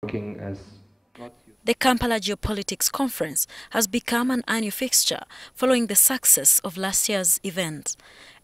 The Kampala Geopolitics Conference has become an annual fixture following the success of last year's event.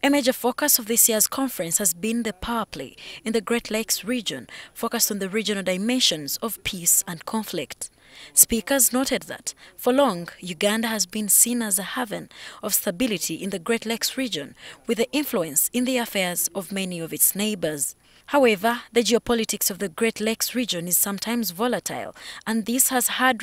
A major focus of this year's conference has been the power play in the Great Lakes region, focused on the regional dimensions of peace and conflict. Speakers noted that, for long, Uganda has been seen as a haven of stability in the Great Lakes region, with the influence in the affairs of many of its neighbors. However, the geopolitics of the Great Lakes region is sometimes volatile, and this has had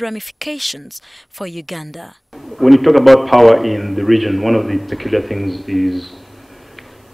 ramifications for Uganda. When you talk about power in the region, one of the peculiar things is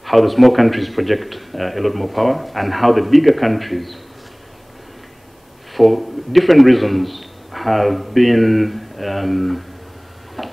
how the small countries project uh, a lot more power and how the bigger countries, for different reasons, have been um,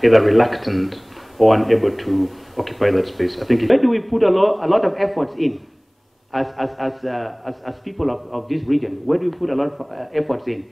either reluctant or unable to occupy that space. I think Where do we put a lot, a lot of efforts in as, as, as, uh, as, as people of, of this region? Where do we put a lot of uh, efforts in?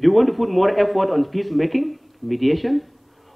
Do you want to put more effort on peacemaking, mediation?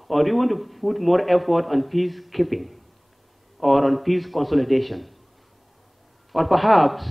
Or do you want to put more effort on peacekeeping or on peace consolidation? Or perhaps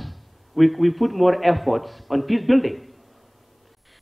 we, we put more efforts on peace building?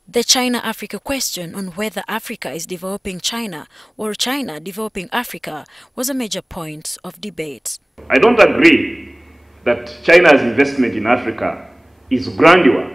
The China Africa question on whether Africa is developing China or China developing Africa was a major point of debate. I don't agree that China's investment in Africa is grandeur.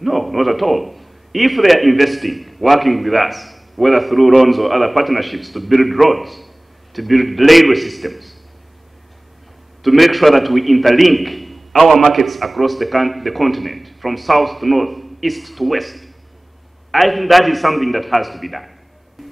No, not at all. If they are investing, working with us, whether through loans or other partnerships to build roads, to build railway systems, to make sure that we interlink our markets across the, the continent from south to north, east to west, I think that is something that has to be done.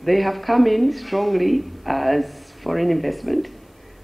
They have come in strongly as foreign investment,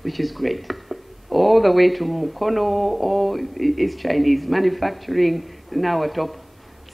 which is great. All the way to Mukono, all is Chinese manufacturing, now a top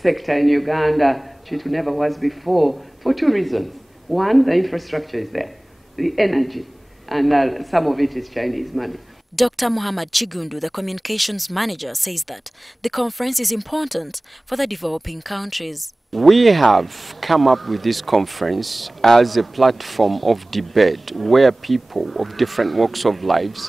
sector in Uganda, which it never was before, for two reasons. One, the infrastructure is there, the energy, and uh, some of it is Chinese money. Dr. Muhammad Chigundu, the communications manager, says that the conference is important for the developing countries. We have come up with this conference as a platform of debate where people of different walks of lives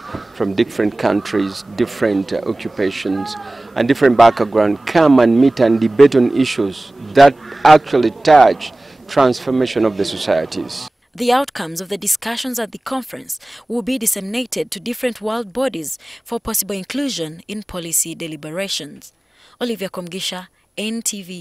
from different countries, different uh, occupations, and different background come and meet and debate on issues that actually touch transformation of the societies. The outcomes of the discussions at the conference will be disseminated to different world bodies for possible inclusion in policy deliberations. Olivia Komgisha, NTV.